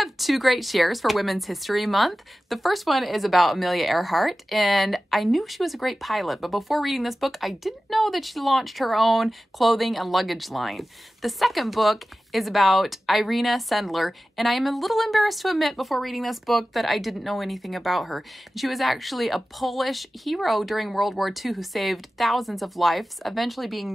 have two great shares for Women's History Month. The first one is about Amelia Earhart, and I knew she was a great pilot, but before reading this book, I didn't know that she launched her own clothing and luggage line. The second book is about Irena Sendler, and I am a little embarrassed to admit before reading this book that I didn't know anything about her. She was actually a Polish hero during World War II who saved thousands of lives, eventually being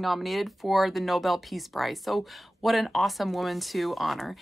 nominated for the Nobel Peace Prize. So, what an awesome woman to honor.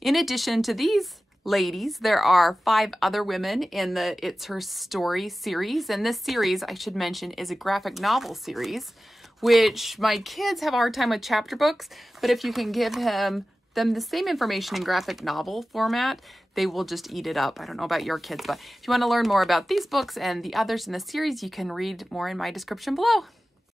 In addition to these ladies, there are five other women in the It's Her Story series, and this series, I should mention, is a graphic novel series which my kids have a hard time with chapter books, but if you can give him them the same information in graphic novel format, they will just eat it up. I don't know about your kids, but if you want to learn more about these books and the others in the series, you can read more in my description below.